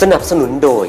สนับสนุนโดย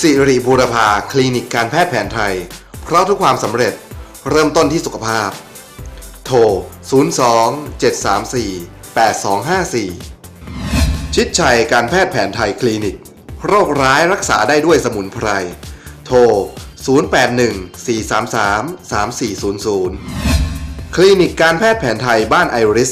สิริบูรพาคลินิกการแพทย์แผนไทย เพราะทุกความสำเร็จเริ่มต้นที่สุขภาพ โทร 02 734 8254 ชิดชัยการแพทย์แผนไทยคลินิก โรคร้ายรักษาได้ด้วยสมุนไพร โทร 081 433 3400 คลินิกการแพทย์แผนไทยบ้านไอริส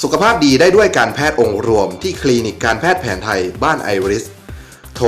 สุขภาพดีได้ด้วยการแพทย์องค์รวมที่คลินิกการแพทย์แผนไทยบ้านไอริส โทร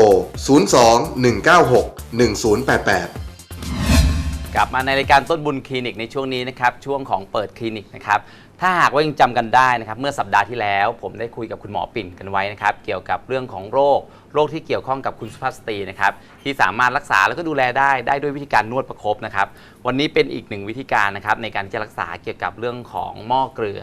02 196 1088กลับมาในรายการต้นบุญคลินิกในช่วงนี้นะครับช่วงของเปิดคลินิกนะครับถ้าหากว่ายังจำกันได้นะครับเมื่อสัปดาห์ที่แล้ว ผมได้คุยกับคุณหมอปิ่นกันไว้นะครับเกี่ยวกับเรื่องของโรค โรคที่เกี่ยวข้องกับคุณสุภาพสตรีนะครับที่สามารถรักษาแล้วก็ดูแลได้ได้ด้วยวิธีการนวดประคบนะครับวันนี้เป็นอีกหนึ่งวิธีการนะครับในการที่จะรักษาเกี่ยวกับเรื่องของหม้อเกลือ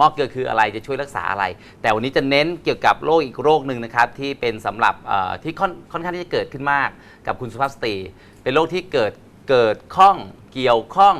ม้อเกลือคืออะไรจะช่วยรักษาอะไร แต่วันนี้จะเน้นเกี่ยวกับโรคอีกโรคหนึ่งนะครับที่เป็นสำหรับที่ค่อนค่อนข้างที่จะเกิดขึ้นมากกับคุณสุภาพสตรี เป็นโรคที่เกิดเกิดข้องเกี่ยวข้อง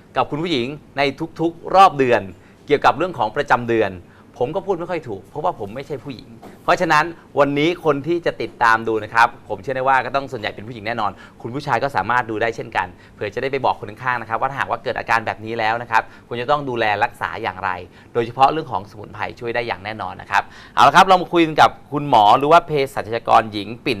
กับคุณผู้หญิงในทุกๆรอบเดือน เกี่ยวกับเรื่องของประจำเดือน ผมก็พูดไม่ค่อยถูก เพราะว่าผมไม่ใช่ผู้หญิง เพราะฉะนั้นวันนี้คนที่จะติดตามดูนะครับ ผมเชื่อได้ว่าก็ต้องส่วนใหญ่เป็นผู้หญิงแน่นอน คุณผู้ชายก็สามารถดูได้เช่นกันเผื่อจะได้ไปบอกคนข้างๆนะครับ ว่าถ้าหากว่าเกิดอาการแบบนี้แล้วนะครับคุณจะต้องดูแลรักษาอย่างไร โดยเฉพาะเรื่องของสมุนไพรช่วยได้อย่างแน่นอนนะครับเอาละครับเรามาคุยกันกับคุณหมอหรือว่าเภสัชกรหญิงปิ่น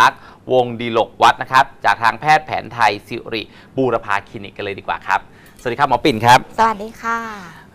ลักษณ์วงดีลกวัดนะครับจากทางแพทย์แผนไทยสิริบูรพาคลินิกกันเลยดีกว่าครับสวัสดีครับหมอปิ่นครับ สวัสดีค่ะ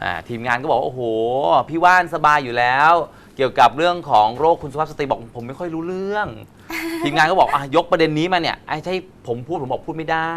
อ่าทีมงานก็บอกว่าโอ้โห พี่ว่านสบายอยู่แล้ว เกี่ยวกับเรื่องของโรคคุณสุภาพสตรีบอกผมไม่ค่อยรู้เรื่อง ทีมงานก็บอกอะยกประเด็นนี้มาเนี่ยไอ้ใช่ผมพูดผมบอกพูดไม่ได้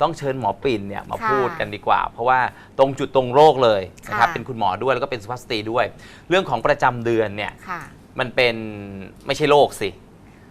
ต้องเชิญหมอปิ่นเนี่ยมาค่ะพูดกันดีกว่า เพราะว่าตรงจุดตรงโรคเลยนะครับค่ะ เป็นคุณหมอด้วยแล้วก็เป็นสุภาพสตรีด้วย เรื่องของประจำเดือนเนี่ยค่ะ มันเป็นไม่ใช่โรคสิ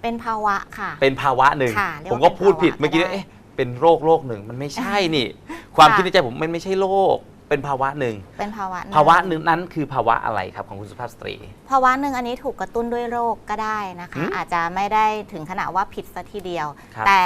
เป็นภาวะค่ะ เป็นภาวะหนึ่ง ค่ะเรียกผว่ามก็พูดผิดเป็นภาวะเมื่อกี้ก็ได้ เอ๊ะเป็นโรคโรคหนึ่งมันไม่ใช่นี่ ความค่ะคิดในใจผมมันไม่ใช่โรค เป็นภาวะหนึ่ง เป็นภาวะหนึ่งภาวะหนึ่งนั้นคือภาวะอะไรครับของคุณสุภาพสตรี ภาวะหนึ่งอันนี้ถูกกระตุ้นด้วยโรคก็ได้นะคะอืมอาจจะไม่ได้ถึงขนาดว่าผิดซะทีเดียวครับแต่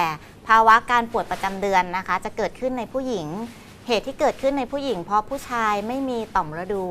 ภาวะการปวดประจำเดือนนะคะ จะเกิดขึ้นในผู้หญิง เหตุที่เกิดขึ้นในผู้หญิง เพราะผู้ชายไม่มีต่อมฤดู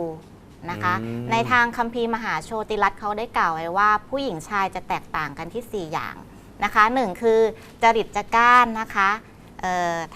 นะคะอืมในทางคัมภีร์มหาโชติรัตน์เขาได้กล่าวไว้ว่า ผู้หญิงชายจะแตกต่างกันที่ 4 อย่างนะคะหนึ่งคือจริตจัก้านนะคะเอ่อ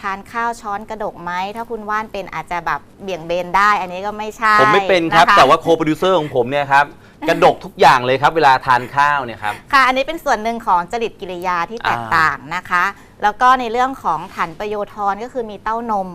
ทานข้าวช้อนกระดกไหมถ้าคุณว่านเป็นอาจจะแบบเบี่ยงเบนได้ อันนี้ก็ไม่ใช่ผมไม่เป็นครับะะแต่ว่าโคโปรดิวเซอร์ของผมเนี่ยครับกระดกทุกอย่างเลยครับ เวลาทานข้าวเนี่ยครับค่ะ อันนี้เป็นส่วนหนึ่งของจริตกิริยาที่แตกอ่าต่างนะคะ แล้วก็ในเรื่องของฐานประโยทรก็คือมีเต้านม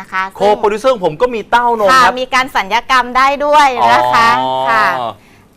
นะคะโคโปรดิวเซอร์ของผมก็มีเต้านมค่ะครับมีการสัญญกรรมได้ด้วยนะคะอ๋อค่ะ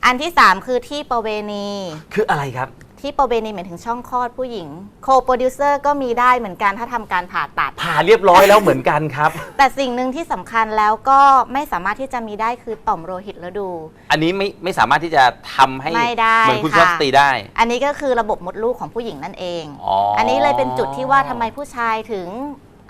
อันที่ 3 คือที่ประเวณี คืออะไรครับ ที่ประเวณีหมายถึงช่องคลอดผู้หญิง โคโปรดิวเซอร์ก็มีได้เหมือนกันถ้าทำการผ่าตัด ผ่าเรียบร้อยแล้วเหมือนกันครับ แต่สิ่งหนึ่งที่สำคัญแล้วก็ไม่สามารถที่จะมีได้คือต่อมโลหิตฤดู อันนี้ไม่ไม่สามารถที่จะทำให้ไม่ได้เหมือนคุณสุค่ะภาพสตรีได้ อันนี้ก็คือระบบมดลูกของผู้หญิงนั่นเอง อ๋ออัอันนี้เลยเป็นจุดที่ว่าทำไมผู้ชายถึง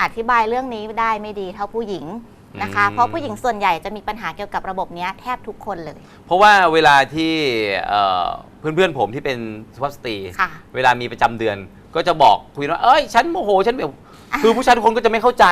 อธิบายเรื่องนี้ได้ไม่ดีเท่าผู้หญิงนะคะ เพราะผู้หญิงส่วนใหญ่จะมีปัญหาเกี่ยวกับระบบเนี้ยแทบทุกคนเลย เพราะว่าเวลาที่เอ่อ เพื่อนๆผมที่เป็นสุภาพสตรี ค่ะ เวลามีประจำเดือน ก็จะบอกคุยว่าเอ้ย ฉันโมโหฉันแบบคือผู้ชายทุกคนก็จะไม่เข้าใจ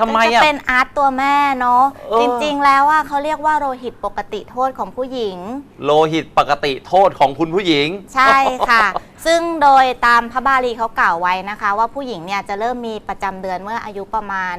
ทำไมก็อะจะเป็นอาร์ตตัวแม่เนาะเออ จริงๆแล้วว่าเขาเรียกว่าโลหิตปกติโทษของผู้หญิง โลหิตปกติโทษของคุณผู้หญิง ใช่ค่ะ ซึ่งโดยตามพระบาลีเขากล่าวไว้นะคะ ว่าผู้หญิงเนี่ยจะเริ่มมีประจำเดือนเมื่ออายุประมาณ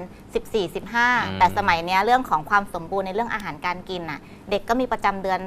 14-15 แต่สมัยเนี้ยเรื่องของความสมบูรณ์ในเรื่องอาหารการกินน่ะ เด็กก็มีประจำเดือน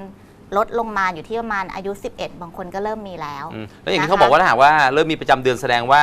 ลดลงมาอยู่ที่ประมาณอายุ 11 บางคนก็เริ่มมีแล้ว อืมแล้วอย่างที่นะคะเขาบอกว่าถ้าหากว่าเริ่มมีประจำเดือนแสดงว่า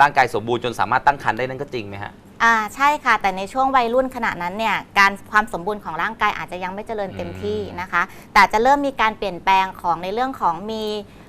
ร่างกายสมบูรณ์จนสามารถตั้งครรภ์ได้นั่นก็จริงไหมฮะ อ่าใช่ค่ะ แต่ในช่วงวัยรุ่นขณะนั้นเนี่ยการความสมบูรณ์ของร่างกายอาจจะยังไม่เจริญเต็มที่นะคะ แต่จะเริ่มมีการเปลี่ยนแปลงของในเรื่องของมี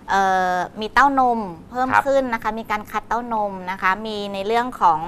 เอ่อมีเต้านมเพิ่มครับ ขึ้นนะคะ มีการคัดเต้านมนะคะ มีในเรื่องของ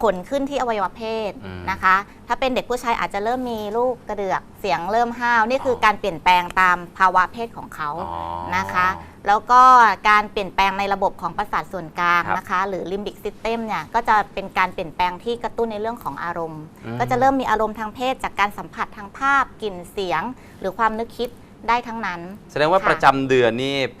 ขนขึ้นที่อวัยวะเพศอืมนะคะ ถ้าเป็นเด็กผู้ชายอาจจะเริ่มมีลูกกระเดือก เสียงเริ่มห้าว นี่คือออการเปลี่ยนแปลงตามภาวะเพศของเขาอ๋อนะคะ แล้วก็การเปลี่ยนแปลงในระบบของประสาทส่วนกลางครับนะคะ หรือ limbic system เนี่ยก็จะเป็นการเปลี่ยนแปลงที่กระตุ้นในเรื่องของอารมณ์อืมก็จะเริ่มมีอารมณ์ทางเพศ จากการสัมผัสทางภาพกลิ่นเสียง หรือความนึกคิด ได้ทั้งนั้น แสดงว่าค่ะ ประจำเดือนนี่เ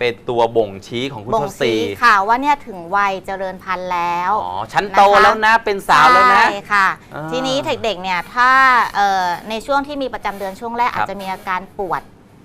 ป็นตัวบ่งชี้ของคุณบ่งสุภาพสตรีชี้ค่ะว่าเนี่ยถึงวัยเจริญพันธุ์แล้ว อ๋อฉันโตแล้วนะเป็นสาวแล้วนะ ใช่ค่ะ อ่าทีนี้เด็กๆเนี่ยถ้าเอ่อในช่วงที่มีประจำเดือนช่วงแรก ครับ อาจจะมีอาการปวด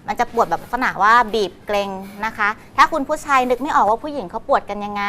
มันจะปวดแบบลักษณะว่าบีบเกรงนะคะ ถ้าคุณผู้ชายนึกไม่ออกว่าผู้หญิงเขาปวดกันยังไง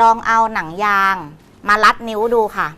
ลองเอาหนังยาง มารัดนิ้วดูค่ะ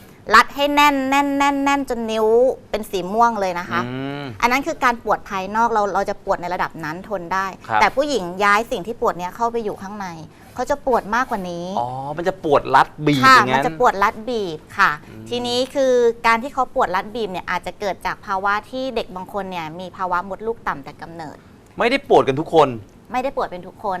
รัดให้แน่นแน่นแน่นแน่นจนนิ้วเป็นสีม่วงเลยนะคะ อืม อันนั้นคือการปวดภายนอกเราเราจะปวดในระดับนั้นทนได้ ครับ แต่ผู้หญิงย้ายสิ่งที่ปวดเนี้ยเข้าไปอยู่ข้างในเขาจะปวดมากกว่านี้ อ๋อ มันจะปวดรัดบีบค่ะ อย่างมันนั้น จะปวดรัดบีบค่ะ อืม ทีนี้คือการที่เขาปวดรัดบีบเนี่ยอาจจะเกิดจากภาวะที่เด็กบางคนเนี่ยมีภาวะมดลูกต่ำแต่กำเนิด ไม่ได้ปวดกันทุกคน ไม่ได้ปวดเป็นทุกคน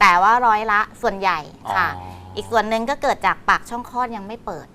แต่ว่าร้อยละส่วนใหญ่ค่ะ อ๋ออี อีกส่วนหนึ่งก็เกิดจากปากช่องคลอดยังไม่เปิด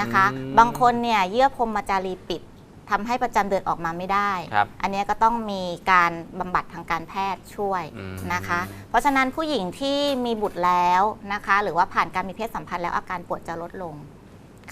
นะคะ อืมบางคนเนี่ยเยื่อพรหมจารีปิดทำให้ประจำเดือนออกมาไม่ได้ ครับอันเนี้ยก็ต้องมีการบำบัดทางการแพทย์ช่วยอืม นะคะ เพราะฉะนั้นผู้หญิงที่มีบุตรแล้วนะคะ หรือว่าผ่านการมีเพศสัมพันธ์แล้วอาการปวดจะลดลง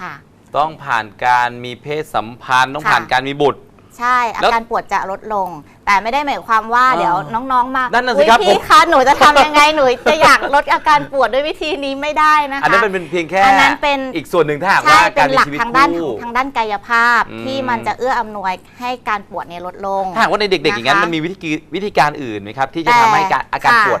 ค่ะ ต้องผ่านการมีเพศสัมพันธ์ ต้องค่ะ ผ่านการมีบุตร ใช่อาแล้วการปวดจะลดลง แต่ไม่ได้หมายความว่าอ่าเดี๋ยวน้องๆมานั่นน่ะสิอุ๊ยครับพี่ผมคะหนูจะทำยังไงหนูจะอยากลดอาการปวดด้วยวิธีนี้ไม่ได้นะคะ อันนั้นเป็นเพียงแค่อันนั้นเป็น อีกส่วนหนึ่งถ้าหากใช่ว่าเป็การนมีหลักชีวิตทางด้านขคู่องทางด้านกายภาพอืม ที่มันจะเอื้ออำนวยให้การปวดเนี่ยลดลง ถ้าหากว่าในเด็ก ๆ อย่างนั้นนะคะมันมีวิธีวิธีการอื่นไหมครับ ที่จะแต่ทำให้การอาการค่ะ ปวด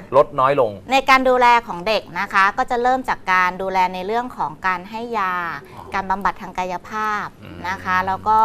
ลดน้อยลง ในการดูแลของเด็กนะคะ ก็จะเริ่มจากการดูแลในเรื่องของการให้ยาอ๋อการบำบัดทางกายภาพอืมนะคะ แล้วก็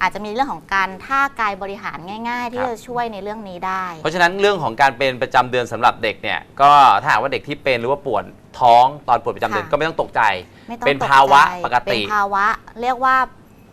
อาจจะมีเรื่องของการท่ากายบริหารง่าย ๆ ที่ครับจะช่วยในเรื่องนี้ได้ เพราะฉะนั้นเรื่องของการเป็นประจำเดือนสำหรับเด็กเนี่ยก็ถ้าหากว่าเด็กที่เป็นหรือว่าปวดท้องตอนปวดประจำเดือนค่ะ ก็ไม่ต้องตกใจ ไม่ต้องเป็นตกภาวะใจปกติ เป็นภาวะเรียกว่า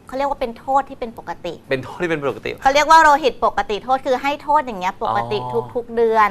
เขาเรียกว่าเป็นโทษที่เป็นปกติ เป็นโทษที่เป็นปกติ เขาเรียกว่าโลหิตปกติโทษคือให้โทษอย่างเงี้ยปกติอ๋อทุกๆเดือน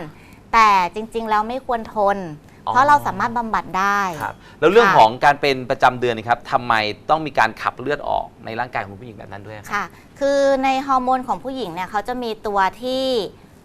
แต่จริง ๆ แล้วไม่ควรทนอ๋อ เพราะเราสามารถบำบัดได้ ครับแล้วเรื่องค่ะ ของการเป็นประจำเดือนนะครับทำไมต้องมีการขับเลือดออกในร่างกายของผู้หญิงแบบนั้นด้วยครับ ค่ะ คือในฮอร์โมนของผู้หญิงเนี่ยเขาจะมีตัวที่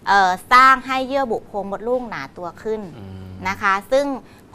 เอ่อสร้างให้เยื่อบุโพรงมดลูกหนาตัวขึ้นอืม นะคะ ซึ่ง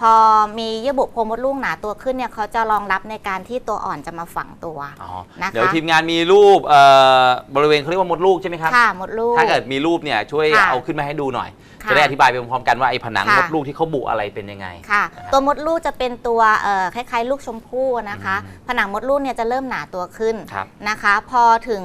พอมีเยื่อบุโพรงมดลูกหนาตัวขึ้นเนี่ยเขาจะรองรับในการที่ตัวอ่อนจะมาฝังตัวอ๋อนะคะเดี๋ยวทีมงานมีรูปเอ่อบริเวณเขาเรียกว่ามดลูกใช่ไหมครับ ค่ะมดลูก ถ้าเกิดมีรูปเนี่ยช่วยค่ะเอาขึ้นมาให้ดูหน่อย ค่ะจะได้อธิบายไปพร้อมๆกันว่าไอ้ผนังค่ะ มดลูกที่เขาบุอะไรเป็นยังไง ค่ะนะครับตัวมดลูกจะเป็นตัวเอ่อคล้ายๆ ลูกชมพู่นะคะ อืม ผนังมดลูกเนี่ยจะเริ่มหนาตัวขึ้นครับ นะคะ พอถึง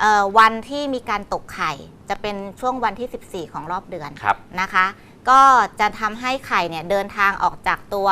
เอ่อวันที่มีการตกไข่ จะเป็นช่วงวันที่ 14 ของรอบเดือนครับนะคะ ก็จะทำให้ไข่เนี่ยเดินทางออกจากตัว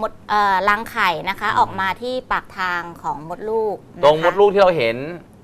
มดเอ่อรังไข่นะคะอืมออกมาที่ปากทางของมดลูกนะคะตรงมดลูกที่เราเห็น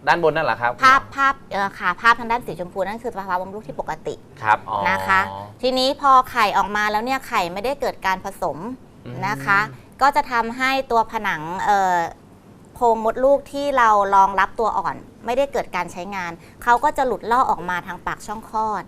ด้านบนนั่นแหละครับ ภาพภาพเอ่อค่ะภาพทางด้านสีชมพูนั่นคือภาวะมดลูกที่ปกติครับอ๋อนะคะ ทีนี้พอไข่ออกมาแล้วเนี่ยไข่ไม่ได้เกิดการผสมอืมนะคะ ก็จะทำให้ตัวผนังเอ่อโพรงมดลูกที่เรารองรับตัวอ่อน ไม่ได้เกิดการใช้งาน เขาก็จะหลุดล่อออกมาทางปากช่องคลอด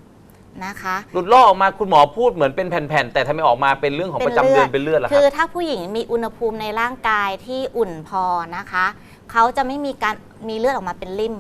นะคะ หลุดล่อออกมาคุณหมอพูดเหมือนเป็นแผ่นๆแต่ทำไมออกมาเป็นเรื่องของประจำเดือนเป็นเลือดล่ะคคืรับอถ้าผู้หญิงมีอุณหภูมิในร่างกายที่อุ่นพอนะคะ เขาจะไม่มีการมีเลือดออกมาเป็นริ่ม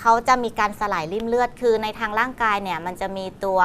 เขาจะมีการสลายริ่มเลือด คือในทางร่างกายเนี่ยมันจะมีตัว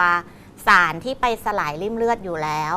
สารที่ไปสลายริ่มเลือดอยู่แล้ว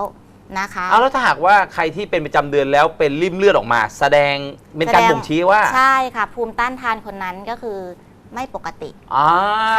นะคะ เอาแล้วถ้าหากว่าใครที่เป็นประจำเดือนแล้วเป็นริ่มเลือดออกมา แสดงเป็นการแสดง บ่งชี้ว่าใช่ค่ะ ภูมิต้านทานคนนั้นก็คือไม่ปกติอ่า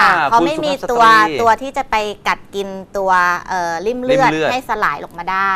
ค่ะเขาคุณไม่มีสุภาพสตัวตรี ตัวที่จะไปกัดกินตัวเอ่อริ่มเลือริ่ดมเลือด ให้สลายออกมาได้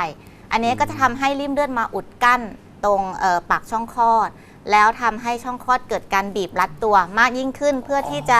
อันนี้ก็จะทำให้ริ่มเลือดมาอุดกั้นตรงเอ่อปากช่องคลอด แล้วทำให้ช่องคลอดเกิดการบีบรัดตัวมากยิ่งขึ้น เพื่อที่จะ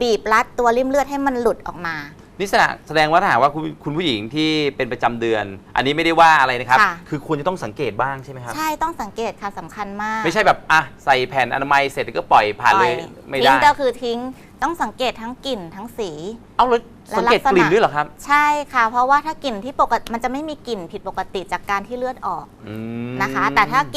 บีบรัดตัวริ่มเลือดให้มันหลุดออกมา นี่แสดงแสดงว่าถ้าหากว่าคุณคุณผู้หญิงที่เป็นประจำเดือน อันนี้ไม่ได้ว่าอะไรนะครับ ค่ะ คือควรจะต้องสังเกตบ้างใช่ไหมครับ ใช่ต้องสังเกตค่ะสำคัญมากไม่ใช่แบบอะใส่แผ่นอนามัยเสร็จแล้วก็ปล่อยผ่านเลยปล่อไม่ทิ้ได้งก็คือทิ้งต้องสังเกตทั้งกลิ่นทั้งสี เอาแล้วสังเกตกลิ่นด้วยเหรอครับใช่ค่ะ เพราะว่าถ้ากลิ่นที่ปกติมันจะไม่มีกลิ่นผิดปกติจากการที่เลือดออก อืม นะคะ แต่ถ้าก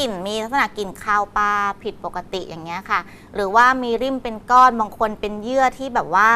ลิ่นมีลักษณะกลิ่นคาวปลาผิดปกติอย่างเงี้ยค่ะ หรือว่ามีริ่มเป็นก้อนบางคนเป็นเยื่อที่แบบว่า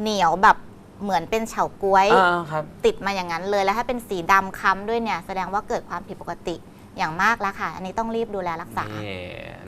เหนียวแบบ เหมือนเป็นเฉาก๊วย อ่าครับ ติดมาอย่างนั้นเลยแล้วถ้าเป็นสีดำค้ำด้วยเนี่ยแสดงว่าเกิดความผิดปกติอย่างมากแล้วค่ะ อันนี้ต้องรีบดูแลรักษา นี่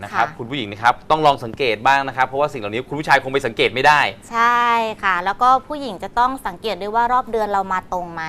นะครับค่ะ คุณผู้หญิงนะครับต้องลองสังเกตบ้างนะครับเพราะว่าสิ่งเหล่านี้คุณผู้ชายคงไปสังเกตไม่ได้ ใช่ค่ะ แล้วก็ผู้หญิงจะต้องสังเกตด้วยว่ารอบเดือนเรามาตรงไหม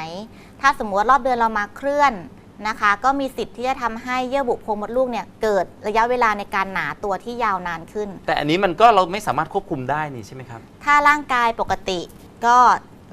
ถ้าสมมติว่ารอบเดือนเรามาเคลื่อนนะคะ ก็มีสิทธิ์ที่จะทำให้เยื่อบุโพรงมดลูกเนี่ยเกิดระยะเวลาในการหนาตัวที่ยาวนานขึ้น แต่อันนี้มันก็เราไม่สามารถควบคุมได้นี่ใช่ไหมครับ ถ้าร่างกายปกติ ก็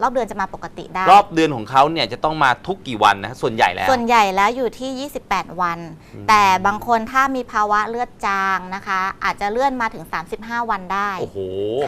รอบเดือนจะมาปกติได้ รอบเดือนของเขาเนี่ยจะต้องมาทุกกี่วันนะ ส่วนใหญ่แล้ว ส่วนใหญ่แล้วอยู่ที่ 28 วันอืมแต่บางคนถ้ามีภาวะเลือดจางนะคะ อาจจะเลื่อนมาถึง 35 วันได้ โอ้โห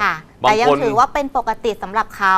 ค่ะบางแต่ยังคนถือว่าเป็นปกติสำหรับเขา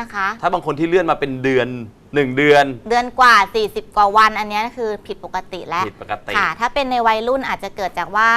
นะคะ ถ้าบางคนที่เลื่อนมาเป็นเดือนหนึ่งเดือน เดือนกว่า 40 กว่าวัน อันเนี้ยคือผิดปกติแล้วผิดปกติค่ะ ถ้าเป็นในวัยรุ่นอาจจะเกิดจากว่า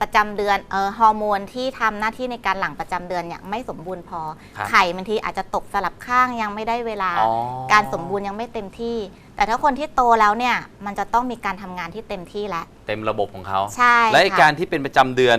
ประจำเดือนเออฮอร์โมนที่ทำหน้าที่ในการหลั่งประจำเดือนเนี่ยไม่สมบูรณ์พอ ครับ ไข่บางทีอาจจะตกสลับข้างยังไม่ได้เวลา อ๋อ การสมบูรณ์ยังไม่เต็มที่ แต่ถ้าคนที่โตแล้วเนี่ยมันจะต้องมีการทำงานที่เต็มที่แล้ว เต็มระบบของเขาใช่และไอ้ค่ะ การที่เป็นประจำเดือน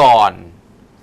ก่อน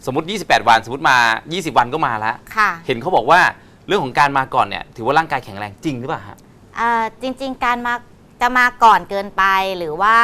สมมติ 28 วัน สมมติมา 20 วันก็มาแล้ว ค่ะ เห็นเขาบอกว่าเรื่องของการมาก่อนเนี่ย ถือว่าร่างกายแข็งแรงจริงหรือเปล่าฮะ เอ่อจริงๆ การมาจะมาก่อนเกินไปหรือว่า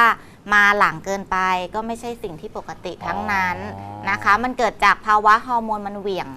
มาหลังเกินไปก็ไม่ใช่สิ่งที่ปกติทั้งนั้นอ๋อนะคะ มันเกิดจากภาวะฮอร์โมนมันเหวี่ยง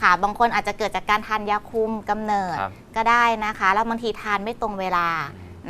ค่ะ บางคนอาจจะเกิดจากการทานยาคุมกำเนิดครับก็ได้นะคะ แล้วบางทีทานไม่ตรงเวลา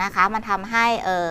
นะคะ มันทำให้เอ่อ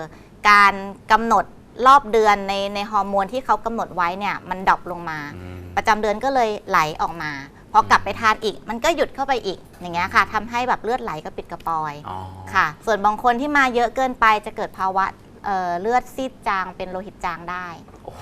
การกำหนดรอบเดือนในในฮอร์โมนที่เขากำหนดไว้เนี่ยมันดรอปลงมาอืมประจำเดือนก็เลยไหลออกมาพอกลับไปทานอีก มันก็หยุดเข้าไปอีกอย่างเงี้ยค่ะทำให้แบบเลือดไหลกระปิดกระปอยอ๋อค่ะ ส่วนบางคนที่มาเยอะเกินไปจะเกิดภาวะ เอ่อเลือดซีดจางเป็นโลหิตจางได้โอ้โห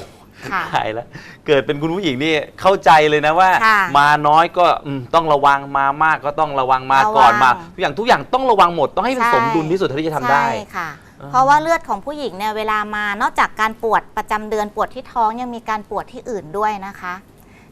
ค่ะ ตายแล้วเกิดเป็นคุณผู้หญิงนี่เข้าใจเลยนะว่า ค่ะมาน้อยก็อืมต้องระวังมามากก็ต้องระวังมาก่อนระวัมางทุกอย่างทุกอย่างต้องระวังหมดต้องให้มันใช่ สมดุลที่สุดเท่าที่จะทำได้ ใช่ค่ะ อ่า เพราะว่าเลือดของผู้หญิงเนี่ยเวลามานอกจากการปวดประจำเดือนปวดที่ท้องยังมีการปวดที่อื่นด้วยนะคะ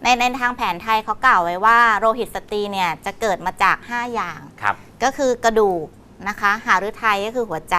ในในทางแผนไทยเขากล่าวไว้ว่าโลหิตสตรีเนี่ยจะเกิดมาจาก 5 อย่าง ครับ ก็คือกระดูก นะคะหาฤทัยก็คือหัวใจ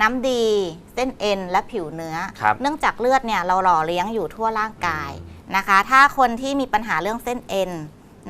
น้ำดี เส้นเอ็นและผิวเนื้อ ครับเนื่องจากเลือดเนี่ยเราหล่อเลี้ยงอยู่ทั่วร่างกายนะคะ ถ้าคนที่มีปัญหาเรื่องเส้นเอ็น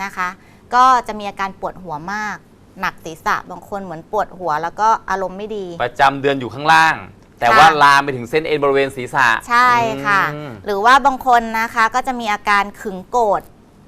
นะคะ ก็จะมีอาการปวดหัวมาก หนักศีรษะบางคนเหมือนปวดหัว แล้วก็อารมณ์ไม่ดี ประจำเดือนอยู่ข้างล่าง แต่ค่ะว่าลามไปถึงเส้นเอ็นบริเวณศีรษะใช่ค่ะ อืมหรือว่าบางคนนะคะก็จะมีอาการขึงโกรธ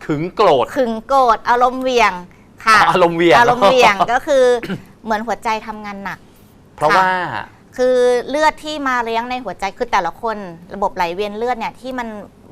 ขึงโกรธขึงโกรธอารมณ์เหวี่ยงค่ะอ๋ออารมณ์เหวี่ยง อารมณ์เหวี่ยงก็คือ เหมือนหัวใจทำงานหนัก เพราะว่า คือเลือดที่มาเลี้ยงในหัวใจคือแต่ละคนระบบไหลเวียนเลือดเนี่ยที่มัน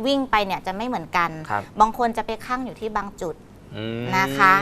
วิ่งไปเนี่ยจะไม่เหมือนกันครับบางคนจะไปข้างอยู่ที่บางจุดอืมนะคะ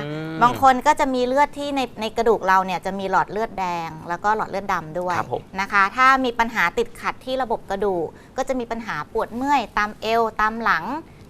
บางคนก็จะมีเลือดที่ในในกระดูกเราเนี่ยจะมีหลอดเลือดแดง แล้วก็หลอดเลือดดำด้วยครับผมนะคะ ถ้ามีปัญหาติดขัดที่ระบบกระดูกก็จะมีปัญหาปวดเมื่อยตามเอวตามหลัง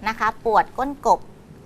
นะคะ ปวดก้นกบ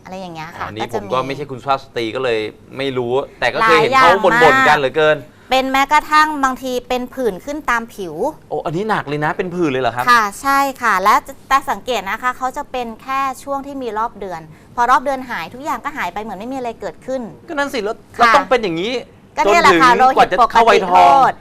อะไรอย่างเงี้ยอ๋ค่ะอนี่ผจะ มก็ไม่ใช่คุณสุภาพสตรีก็เลยไม่รู้ แต่ก็เคยเห็นหลายเขาอย่างบ่นๆมาก กันเหลือเกิน เป็นแม้กระทั่งบางทีเป็นผื่นขึ้นตามผิว โอ้อันนี้หนักเลยนะเป็นผื่นเลยเหรอครับ ค่ะใช่ค่ะ แล้วจะแต่สังเกตนะคะเขาจะเป็นแค่ช่วงที่มีรอบเดือน พอรอบเดือนหายทุกอย่างก็หายไปเหมือนไม่มีอะไรเกิดขึ้น ก็นั่นสิแล้วค่ะเราต้องเป็นอย่างนี้ก็จนเนี่ยแหละถึงค่ะโลกหิว่าตจะปกเข้าวัยติทโทองษ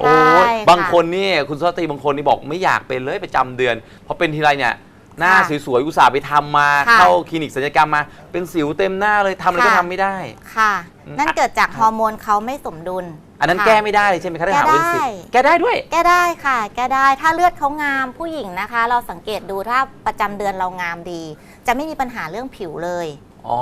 โอ้ใช่ยค่ะ บางคนนี่คุณสุภาพสตรีบางคนนี่บอกไม่อยากเป็นเลยประจำเดือนพอเป็นทีไรเนี่ย หน้าค่ะสวยๆอุตส่าห์ไปทำมา ค่ะ เข้าคลินิกศัลยกรรมมา เป็นสิวเต็มหน้าเลยทำอะไรก็ค่ะทำไม่ได้ ค่ะ อืมนั่นเกิดจากฮอร์โมนเขาไม่สมดุลอันนั้นค่ะ แก้ไม่ได้เลยใช่ไหมคะถ้าหากว่าเป็นสิวแก้ได้แก้ได้ด้วย แก้ได้ค่ะ แก้ได้ถ้าเลือดเขางามผู้หญิงนะคะ เราสังเกตดูถ้าประจำเดือนเรางามดี จะไม่มีปัญหาเรื่องผิวเลย อ๋อ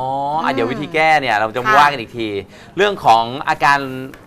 อะอืมเดี๋ยววิธีแก้เนี่ยเราจะมาค่ะ ว่ากันอีกที เรื่องของอาการ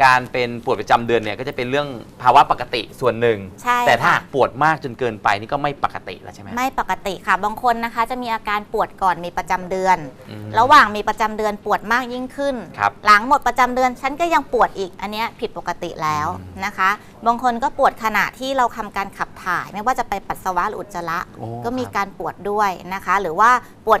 การเป็นปวดประจำเดือนเนี่ยก็จะเป็นเรื่องภาวะปกติส่วนหนึ่ง ใช่แต่ถ้าค่ะหากปวดมากจนเกินไปนี่ก็ไม่ปกติแล้วใช่ไหมไม่ปกติค่ะ บางคนนะคะ จะมีอาการปวดก่อนมีประจำเดือน อืม ระหว่างมีประจำเดือนปวดมากยิ่งขึ้น ครับหลังหมดประจำเดือนฉันก็ยังปวดอีก อันเนี้ยผิดปกติแล้วอืม นะคะ บางคนก็ปวดขณะที่เราทำการขับถ่าย ไม่ว่าจะไปปัสสาวะหรืออุจจาระ โอ้ก็มีครับ การปวดด้วยนะคะ หรือว่าปวด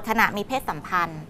ขณะมีเพศสัมพันธ์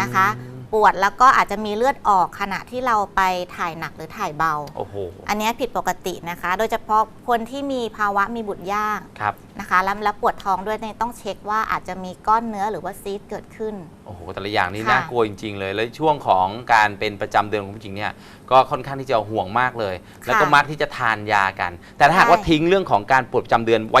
นะคะอืมปวดแล้วก็อาจจะมีเลือดออกขณะที่เราไปถ่ายหนักหรือถ่ายเบา โอ้โห อันเนี้ยผิดปกตินะคะ โดยเฉพาะคนที่มีภาวะมีบุตรยาก ครับนะคะแล้วแล้วปวดท้องด้วยเนี่ยต้องเช็คว่าอาจจะมีก้อนเนื้อหรือว่าซีสต์เกิดขึ้น โอ้โหแต่ละอย่างนี่ค่ะ น่ากลัวจริง ๆ เลย แล้วช่วงของการเป็นประจำเดือนของผู้หญิงเนี่ยก็ค่อนข้างที่จะห่วงมากเลย แล้วก็มักที่จะทานยากัน แต่ถ้าหากว่าทิ้งเรื่องของการปวดประจำเดือนไว้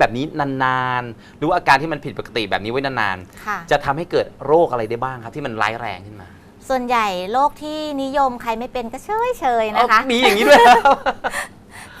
แบบนี้นานๆหรือว่าอาการที่มันผิดปกติแบบนี้ไว้นานค่ะ ๆจะทำให้เกิดโรคอะไรได้บ้างครับ ที่มันร้ายแรงขึ้นมาส่วนใหญ่โรคที่นิยมใครไม่เป็นก็เฉยเฉยๆนะคะ เอ้ามีอย่างนี้ด้วย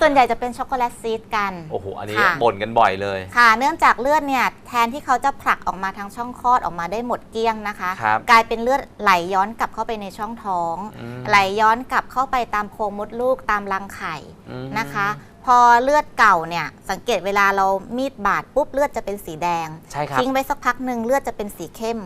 ส่วนใหญ่จะเป็นช็อกโกแลตซีดกัน โอ้โห อันนี้ค่ะ บ่นกันบ่อยเลย ค่ะ เนื่องจากเลือดเนี่ยแทนที่เขาจะผลักออกมาทางช่องคลอดออกมาได้หมดเกลี้ยงนะคะ ครับ กลายเป็นเลือดไหลย้อนกลับเข้าไปในช่องท้อง อืมไหลย้อนกลับเข้าไปตามโพรงมดลูกตามรังไข่อืมนะคะ พอเลือดเก่าเนี่ยสังเกตเวลาเรามีดบาดปุ๊บเลือดจะเป็นสีแดง ใช่ครับ ทิ้งไว้สักพักหนึ่งเลือดจะเป็นสีเข้ม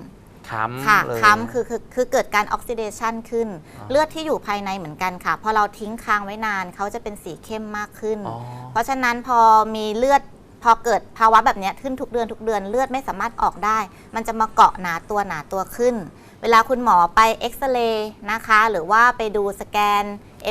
ค้ำค่ะเลย ค้ำคือคือคือเกิดการออกซิเดชันขึ้น อ๋อเลือดที่อยู่ภายในเหมือนกันค่ะ พอเราทิ้งค้างไว้นานเขาจะเป็นสีเข้มมากขึ้น อ๋อ เพราะฉะนั้นพอมีเลือดพอเกิดภาวะแบบเนี้ยขึ้นทุกเดือนทุกเดือนเลือดไม่สามารถออกได้ มันจะมาเกาะหนาตัวหนาตัวขึ้น เวลาคุณหมอไปเอ็กซเรย์นะคะ หรือว่าไปดูสแกน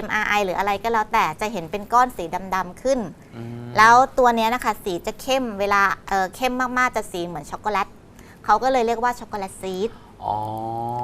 MRI หรืออะไรก็แล้วแต่จะเห็นเป็นก้อนสีดำๆขึ้น อืมแล้วตัวเนี้ยนะคะสีจะเข้มเวลาเอ่อเข้มมากๆจะสีเหมือนช็อกโกแลต เขาก็เลยเรียกว่าช็อกโกแลตซีด อ๋อ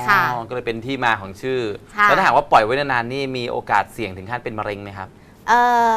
ค่ะก็เลยเป็นที่มาของชื่อ ค่ะ แล้วถ้าหากว่าปล่อยไว้นานๆนี่มีโอกาสเสี่ยงถึงขั้นเป็นมะเร็งไหมครับ เอ่อ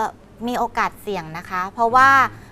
มีโอกาสเสี่ยงนะคะ เพราะว่า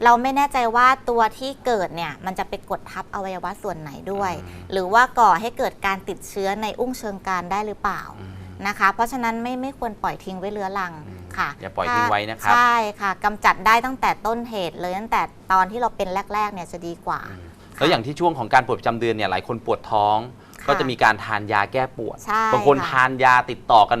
เราไม่แน่ใจว่าตัวที่เกิดเนี่ยมันจะไปกดทับอวัยวะส่วนไหนด้วย อืม หรือว่าก่อให้เกิดการติดเชื้อในอุ้งเชิงกรานได้หรือเปล่าอืม นะคะ เพราะฉะนั้นไม่ไม่ควรปล่อยทิ้งไว้เรื้อรังอืมค่ะอย่าปล่อยทิ้งไว้นะครับ ใช่ค่ะกำจัดได้ตั้งแต่ต้นเหตุเลยตั้งแต่ตอนที่เราเป็นแรกๆเนี่ยจะดีกว่า อืม แล้วอย่างที่ช่วงของการปวดประจำเดือนเนี่ยหลายคนปวดท้องค่ะก็จะมีการทานยาแก้ปวด ใช่บางคนค่ะทานยาติดต่อกัน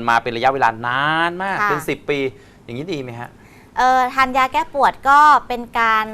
มาเป็นระยะเวลานานมาก ค่ะ เป็น 10 ปี อย่างนี้ดีไหมฮะ เอ่อทานยาแก้ปวดก็เป็นการ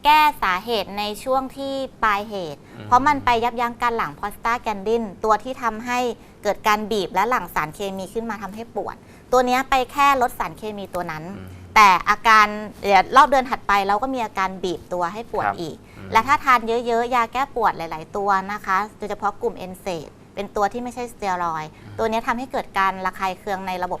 แก้สาเหตุในช่วงที่ปลายเหตุ อืม เพราะมันไปยับยั้งการหลั่งพอสตาแกนดิน ตัวที่ทำให้เกิดการบีบและหลั่งสารเคมีขึ้นมาทำให้ปวด ตัวเนี้ยไปแค่ลดสารเคมีตัวนั้น อืม แต่อาการเดี๋ยวรอบเดือนถัดไปเราก็มีอาการบีบตัวให้ปวดครับ อีกอืม และถ้าทานเยอะๆ ยาแก้ปวดหลาย ๆ ตัวนะคะโดยเฉพาะกลุ่มเอนเซดเป็นตัวที่ไม่ใช่สเตียรอยด์ตัวเนี้ยทำให้เกิดการระคายเคืองในระบบ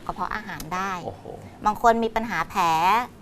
กระเพาะอาหารได้โอ้โหบางคนมีปัญหาแผล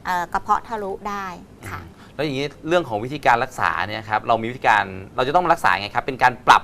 เอ่อกระเพาะทะลุได้ค่ะ แล้วอย่างนี้เรื่องของวิธีการรักษาเนี่ยครับเรามีวิธีการเราจะต้องมารักษาไงครับ เป็นการปรับ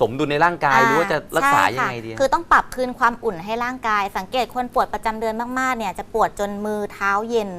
สมดุลในร่างกายหรือว่าจะรักษายังไงดีใช่ค่ะคือต้องปรับคืนความอุ่นให้ร่างกาย สังเกตคนปวดประจำเดือนมากๆเนี่ยจะปวดจนมือเท้าเย็น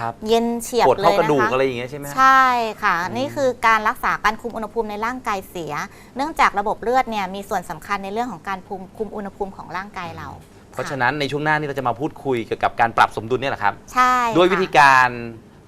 ครับเย็นเฉียบปวดเลเข้ายกระดูกนะคะ อะไรอย่างเงี้ยใช่ไหมฮะ ใช่ค่ะ อืมนี่คือการรักษาการคุมอุณหภูมิในร่างกายเสีย เนื่องจากระบบเลือดเนี่ยมีส่วนสำคัญในเรื่องของการคุมคุมอุณหภูมิของร่างกายเราเพราะฉะนั้นในช่วงหน้านี่เราจะมาพูดคุยเกี่ยวกับการปรับสมดุลเนี่ยแหละครับ ใช่ด้วยค่ะวิธีการ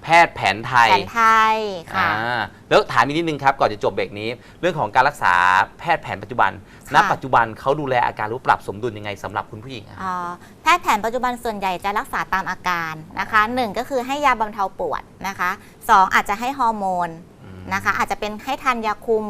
แพทย์แผนไทยแผนไทยค่ะอ่าแล้วถามอีกนิดนึงครับ ก่อนจะจบเบรกนี้ เรื่องของการรักษาแพทย์แผนปัจจุบันณค่ะปัจจุบันเขาดูแลอาการหรือปรับสมดุลยังไงสำหรับคุณผู้หญิงอะอ่าแพทย์แผนปัจจุบันส่วนใหญ่จะรักษาตามอาการนะคะหนึ่งก็คือให้ยาบรรเทาปวดนะคะสองอาจจะให้ฮอร์โมนอืมนะคะ อาจจะเป็นให้ทานยาคุม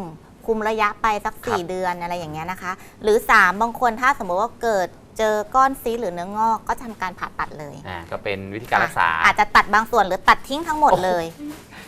คุมระยะไปสักครับ4เดือนอะไรอย่างเงี้ยนะคะ หรือ 3 บางคนถ้าสมมติว่าเกิด เจอก้อนซีสหรือเนื้องอกก็ทำการผ่าตัดเลย อ่าก็เป็นวิธีการรักษา อาจจะตัดบางส่วนหรือตัดทิ้งทั้งหมดโอ้โหเลย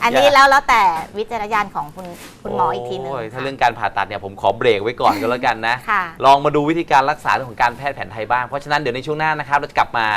อันนี้อย่าแล้วแล้วแต่วิจารณญาณของคุณคุณหมออีกทีหนึงโยถ้าค่ะเรื่องการผ่าตัดเนี่ยผมขอเบรกไว้ก่อนก็แล้วกันนะ ค่ะ ลองมาดูวิธีการรักษาเรื่องของการแพทย์แผนไทยบ้าง เพราะฉะนั้นเดี๋ยวในช่วงหน้านะครับเราจะกลับมา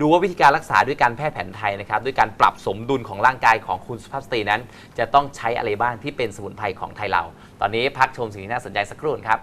ดูว่าวิธีการรักษาด้วยการแพทย์แผนไทยนะครับด้วยการปรับสมดุลของร่างกายของคุณสุภาพสตรีนั้น จะต้องใช้อะไรบ้างที่เป็นสมุนไพรของไทยเรา ตอนนี้พักชมสิ่งที่น่าสนใจสักครู่ครับ